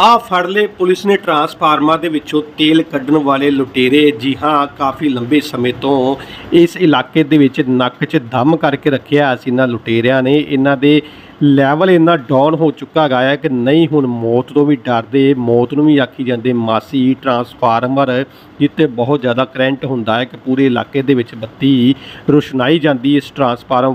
ਆ ਫੜ ਲਏ ਪੁਲਿਸ ਨੇ ਟਰਾਂਸਫਾਰਮਰ ਦੇ ਵਿੱਚੋਂ ਤੇਲ ਕੱਢਣ ਵਾਲੇ ਲੁਟੇਰੇ। ਜੀ ਹਾਂ, ਕਾਫੀ ਲੰਬੇ ਸਮੇਂ ਤੋਂ ਇਸ ਇਲਾਕੇ ਦੇ ਵਿੱਚ ਨੱਕ 'ਚ ਦਮ ਕਰਕੇ ਰੱਖਿਆ ਸੀ ਇਹਨਾਂ ਲੁਟੇਰਿਆਂ ਨੇ। ਇਹਨਾਂ ਦੇ ਲੈਵਲ ਇੰਨਾ ਡਾਊਨ ਹੋ ਚੁੱਕਾ ਗਿਆ ਕਿ ਨਹੀਂ, ਹੁਣ ਮੌਤ ਤੋਂ ਵੀ ਡਰਦੇ। ਮੌਤ ਨੂੰ ਵੀ ਆਖੀ ਜਾਂਦੇ ਮਾਸੀ ਟਰਾਂਸਫਾਰਮਰ ਜਿੱਤੇ ਬਹੁਤ ਜ਼ਿਆਦਾ ਕਰੰਟ ਹੁੰਦਾ ਹੈ ਕਿ ਪੂਰੇ ਇਲਾਕੇ ਦੇ ਵਿੱਚ ਬੱਤੀ ਰੋਸ਼ਨਾਈ ਜਾਂਦੀ ਇਸ ਟਰਾਂਸਫਾਰਮ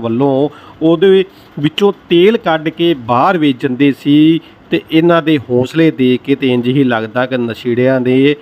ਵੱਲੋਂ। ਉਹਦੇ ਵਿੱਚੋਂ ਤੇਲ ਕੱਢ ਕੇ ਬਾਹਰ ਵੇਚ ਜਾਂਦੇ ਸੀ। ਤੇ ਇਹਨਾਂ ਦੇ ਹੌਸਲੇ ਦੇਖ ਕੇ ਤੇ ਇੰਜ ਹੀ ਲੱਗਦਾ ਕਿ ਨਸ਼ੀੜਿਆਂ ਦੇ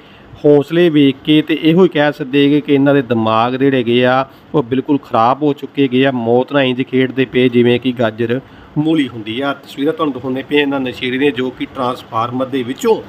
ਹੌਸਲੇ ਵੇਖ ਕੇ ਤੇ ਇਹੋ ਹੀ ਕਹਿ ਸਕਦੇ ਕਿ ਇਹਨਾਂ ਦੇ ਦਿਮਾਗ ਜਿਹੜੇ ਹੈਗੇ ਆ, ਉਹ ਬਿਲਕੁਲ ਖਰਾਬ ਹੋ ਚੁੱਕੇ ਗਏ ਆ। ਮੌਤ ਨਾਲ ਇੰਜ ਖੇਡਦੇ ਪਏ ਜਿਵੇਂ ਕਿ ਗਾਜਰ ਮੂਲੀ ਹੁੰਦੀ ਆ। ਤਸਵੀਰਾਂ ਤੁਹਾਨੂੰ ਦਿਖਾਉਂਦੇ ਪਏ ਇਹਨਾਂ ਨਸ਼ੀੜੀ ਨੇ ਜੋ ਕਿ ਟਰਾਂਸਫਾਰਮਰ ਦੇ ਵਿੱਚੋਂ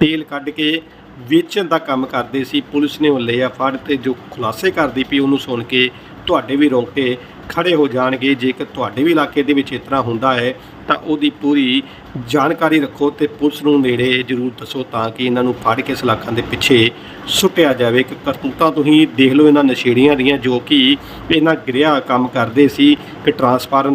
ਤੇਲ ਕੱਢ ਕੇ ਵੇਚਣ ਦਾ ਕੰਮ ਕਰਦੇ ਸੀ। ਪੁਲਿਸ ਨੇ ਉਹ ਲਿਆ ਫੜ ਤੇ ਜੋ ਖੁਲਾਸੇ ਕਰਦੀ ਪਈ ਉਹਨੂੰ ਸੁਣ ਕੇ ਤੁਹਾਡੇ ਵੀ ਰੋਂਗਟੇ ਖੜੇ ਹੋ ਜਾਣਗੇ। ਜੇਕਰ ਤੁਹਾਡੇ ਵੀ ਇਲਾਕੇ ਦੇ ਵਿੱਚ ਇਸ ਤਰ੍ਹਾਂ ਹੁੰਦਾ ਹੈ, ਤਾਂ ਉਹਦੀ ਪੂਰੀ ਜਾਣਕਾਰੀ ਰੱਖੋ ਤੇ ਪੁਲਿਸ ਨੂੰ ਨੇੜੇ ਜ਼ਰੂਰ ਦੱਸੋ ਤਾਂ ਕਿ ਇਹਨਾਂ ਨੂੰ ਫੜ ਕੇ ਸਲਾਖਾਂ ਦੇ ਪਿੱਛੇ ਸੁੱਟਿਆ ਜਾਵੇ। ਕਿ ਕਰਤੂਤਾਂ ਤੁਸੀਂ ਦੇਖ ਲਓ ਇਹਨਾਂ ਨਸ਼ੇੜੀਆਂ ਦੀਆਂ, ਜੋ ਕਿ ਇਹਨਾਂ ਗਿਰਿਆ ਕੰਮ ਕਰਦੇ ਸੀ ਕਿ ਟਰਾਂਸਫਾਰਮ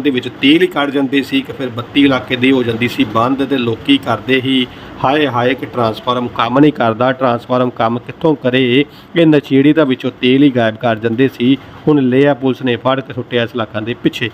ਦੇ ਵਿੱਚ ਤੇਲ ਹੀ ਕੱਢ ਜਾਂਦੇ ਸੀ ਕਿ ਫਿਰ ਬੱਤੀ ਇਲਾਕੇ ਦੀ ਹੋ ਜਾਂਦੀ ਸੀ ਬੰਦ ਤੇ ਲੋਕੀ ਕਰਦੇ ਹੀ ਹਾਏ ਹਾਏ ਕਿ ਟਰਾਂਸਫਾਰਮ ਕੰਮ ਨਹੀਂ ਕਰਦਾ। ਟਰਾਂਸਫਾਰਮ ਕੰਮ ਕਿੱਥੋਂ ਕਰੇ? ਇਹ ਨਸ਼ੇੜੀ ਦਾ ਵਿੱਚੋਂ ਤੇਲ ਹੀ ਗਾਇਬ ਕਰ ਜਾਂਦੇ ਸੀ। ਹੁਣ ਲਿਆ ਪੁਲਿਸ ਨੇ ਫੜ ਕੇ ਸੁੱਟਿਆ ਇਸ ਇਲਾਕਾਂ ਦੇ ਪਿੱਛੇ।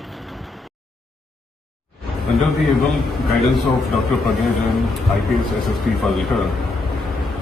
Under the able guidance of Dr. Pragya Jain, IPS SSP Fazilka,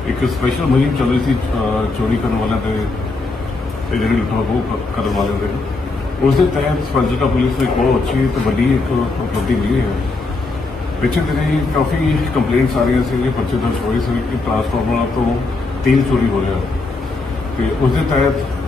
ਇੱਕ ਸਪੈਸ਼ਲ ਮੁਹਿੰਮ ਚੱਲ ਰਹੀ ਸੀ ਅਹ, ਚੋਰੀ ਕਰਨ ਵਾਲਿਆਂ ਤੇ ਤੇ ਜਿਹੜੇ ਲੁੱਟਾਂ ਖੋਹ ਕ- ਕਰਨ ਵਾਲਿਆਂ ਦੇ। ਉਸ ਦੇ ਤਹਿਤ ਫਾਜ਼ਿਲਕਾ ਪੁਲਿਸ ਨੇ ਬਹੁਤ ਅੱਛੀ ਤੇ ਵੱਡੀ ਇੱਕ ਉਪਲਬਧੀ ਮਿਲੀ ਹੈ। ਪਿੱਛੇ ਦਿਨੀ ਕਾਫੀ ਕੰਪਲੇਂਟਸ ਆ ਰਹੀਆਂ ਸੀ ਪਰਚੇ ਦਰਜ ਹੋਏ ਸੀ ਕਿ ਟਰਾਂਸਫਾਰਮਰਾਂ ਤੋਂ ਤੇਲ ਚੋਰੀ ਹੋ ਰਿਹਾ। ਤੇ ਉਸ ਦੇ ਤਹਿਤ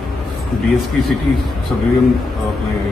ਡੀਐਸਪੀ ਸਿਟੀ ਸਬ ਡਿਵੀਜ਼ਨ ਆਪਣੇ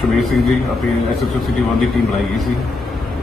ਸ਼ਮੀਰ ਸਿੰਘ ਜੀ ਅਤੇ ਐਸਐਚਓ ਸਿਟੀ 1 ਦੀ ਟੀਮ ਬਣਾਈ ਗਈ ਸੀ।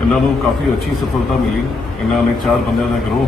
ਇਹਨਾਂ ਨੂੰ ਕਾਫੀ ਅੱਛੀ ਸਫਲਤਾ ਮਿਲੀ। ਇਹਨਾਂ ਨੇ ਚਾਰ ਬੰਦਿਆਂ ਦਾ ਗਰੋਹ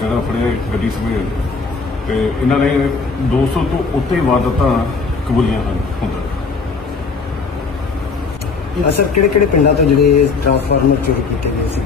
ਜਿਹੜਾ ਫੜਿਆ ਗੱਡੀ ਸਮੇਤ। ਤੇ ਇਹਨਾਂ ਨੇ 200 ਤੋਂ ਉੱਤੇ ਵਾਰਦਾਤਾਂ ਕਬੂਲੀਆਂ ਹਨ। ਤੱਕ ਅਸਰ ਕਿਹੜੇ ਕਿਹੜੇ ਪਿੰਡਾਂ ਤੋਂ ਜਿਹੜੇ ਟਰਾਂਸਫਾਰਮਰ ਚੋਰੀ ਕੀਤੇ ਗਏ ਸੀ?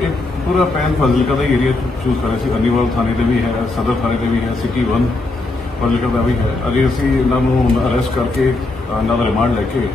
ਇਹ ਪੂਰਾ ਪੈਨ ਫਾਜ਼ਿਲਕਾ ਦਾ ਏਰੀਆ ਚੂਜ਼ ਕਰਿਆ ਸੀ। ਅਨੀਵਾਲ ਥਾਣੇ ਦੇ ਵੀ ਹੈ ਸਦਰ ਥਾਣੇ ਦੇ ਵੀ ਹੈ ਸਿਟੀ 1 ਫਾਜ਼ਿਲਕਾ ਦਾ ਵੀ ਹੈ। ਅਜੇ ਅਸੀਂ ਇਹਨਾਂ ਨੂੰ ਅਰੈਸਟ ਕਰਕੇ ਇਹਨਾਂ ਦਾ ਰਿਮਾਂਡ ਲੈ ਕੇ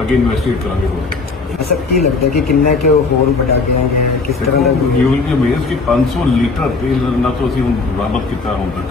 ਅੱਗੇ ਇਨਵੈਸਟੀਗੇਟ ਕਰਾਂਗੇ ਹੋਰ। ਅਸਰ ਕੀ ਲੱਗਦਾ ਕਿ ਕਿੰਨਾ ਕਿ ਉਹ ਹੋਰ ਵੱਡਾ ਗਿਆ ਹੈ? ਕਿਸ ਤਰ੍ਹਾਂ ਦਾ ਯੂ ਵਿਲ ਬੀ ਅਮੇਜ਼ਡ ਕਿ 500 ਲੀਟਰ ਤੇਲ ਇਹਨਾਂ ਤੋਂ ਅਸੀਂ ਹੁਣ ਬਰਾਮਦ ਕੀਤਾ ਹੁਣ ਤੱਕ।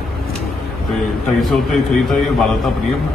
ਤੇ 250 ਤੇ ਖਰੀਦਾ ਇਹ ਵਾਲਤਾ ਪ੍ਰੀਮ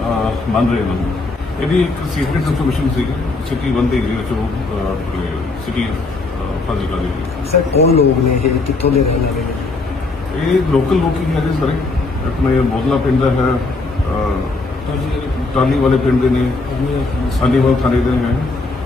ਮੰਨ ਰਹੇ ਇਹਨਾਂ ਨੂੰ। ਇਹਦੀ ਇੱਕ ਸੀਕ੍ਰੀਟ ਇਨਫੋਰਮੇਸ਼ਨ ਸੀ ਸਿਟੀ 1 ਦੇ ਏਰੀਆ ਚੋਂ ਸਿਟੀ ਦੇ area। ਸਰ ਕੌਣ ਲੋਕ ਨੇ ਇਹ? ਕਿੱਥੋਂ ਦੇ ਰਹਿਣ ਵਾਲੇ ਨੇ? ਇਹ ਲੋਕਲ ਲੋਕ ਹੀ ਹੈਗੇ ਸਾਰੇ। ਆਪਣੇ ਬੋਦਲਾ ਪਿੰਡ ਦਾ ਹੈ ਟਾਲੀ ਵਾਲੇ ਪਿੰਡ ਦੇ ਨੇ ਸਾਨੀਵਾਲ ਥਾਣੇ ਦੇ ਨੇ।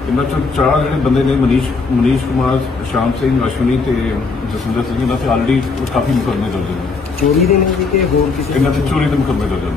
ਇਹਨਾਂ ਚੋਂ ਚਾਰ ਜਿਹੜੇ ਬੰਦੇ ਨੇ ਮਨੀਸ਼ ਮਨੀਸ਼ ਕੁਮਾਰ ਸ਼ਾਮ ਸਿੰਘ ਅਸ਼ਵਨੀ ਤੇ ਜਸਵਿੰਦਰ ਸਿੰਘ ਇਹਨਾਂ ਤੇ ਆਲਰੇਡੀ ਕਾਫੀ ਮੁਕੱਦਮੇ ਦਰਜ ਨੇ। ਚੋਰੀ ਦੇ ਨੇ ਕਿ ਹੋਰ ਕਿਸੇ ਇਹਨਾਂ ਤੇ ਚੋਰੀ ਦੇ ਮੁਕੱਦਮੇ ਦਰਜ ਨੇ।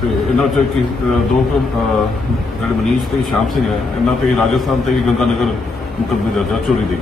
ਤੇ ਇਹਨਾਂ ਚੋਂ ਕਿ ਦੋ ਜਿਹੜੇ ਮਨੀਸ਼ ਤੇ ਸ਼ਾਮ ਸਿੰਘ ਹੈ ਇਹਨਾਂ ਤੇ ਰਾਜਸਥਾਨ ਤੇ ਗੰਗਾਨਗਰ ਮੁਕੱਦਮੇ ਦਰਜ ਚੋਰੀ ਦੇ।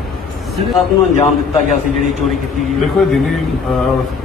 ਸਿਰ ਆਪ ਨੂੰ ਅੰਜਾਮ ਦਿੱਤਾ ਗਿਆ ਸੀ ਜਿਹੜੀ ਚੋਰੀ ਕੀਤੀ ਗਈ ਦੇਖੋ, ਇਹ ਦਿਨੇ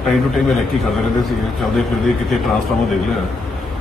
ਟਾਈਮ ਟੂ ਟਾਈਮ ਰੈਕੀ ਕਰਦੇ ਰਹਿੰਦੇ ਸੀ, ਚੱਲਦੇ ਫਿਰਦੇ ਕਿਤੇ ਟਰਾਂਸਫਾਰਮਰ ਦੇਖ ਲਿਆ।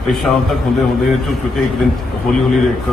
ਤੇ ਸ਼ਾਮ ਤੱਕ ਹੁੰਦੇ ਹੁੰਦੇ ਚੁੱਕੇ ਇੱਕ ਦਿਨ ਹੌਲੀ ਹੌਲੀ ਇੱਕ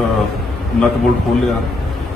ਨਟ ਬੋਲਟ ਖੋਲ ਲਿਆ।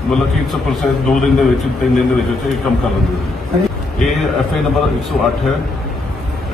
ਮਤਲਬ ਕਿ ਇਟਸ ਅ ਪ੍ਰੋਸੈਸ ਦੋ ਦਿਨ ਦੇ ਵਿੱਚ, ਤਿੰਨ ਦਿਨ ਦੇ ਵਿੱਚ ਇਹ ਕੰਮ ਕਰ ਲੈਂਦੇ ਸੀ। ਇਹ ਐਫ ਆਈ ਨੰਬਰ 108 ਹੈ।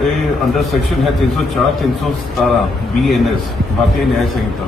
ਇਹ ਅੰਡਰ ਸੈਕਸ਼ਨ ਹੈ 304 317 ਬੀਐਨਐਸ ਭਾਰਤੀ ਨਿਆਂ ਸੰਹਿਤਾ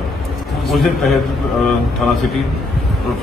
ਉਸ ਦੇ ਤਹਿਤ ਥਾਣਾ ਸਿਟੀ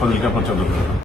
ਫਜ਼ਿਲਕਾ ਪਰਚਾ ਦਰਜ